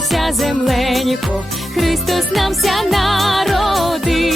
радуйся, земленько, Христос нам ся народив.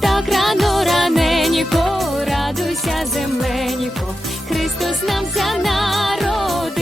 Так рано раненько, радуйся, земленько, Христос нам ся народив.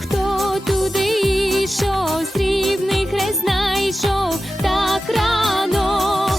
Хто туди йшов, срібний хрест знайшов, так рано,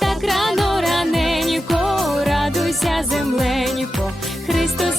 так рано раненько, радуйся, земленько, Христос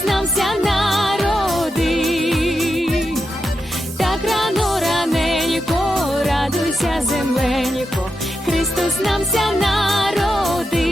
сонця народи,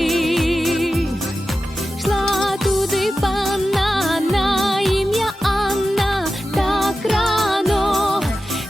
шла туди пана ім'я Анна, так рано,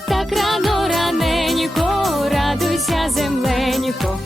так рано раненько, радуйся, земленько.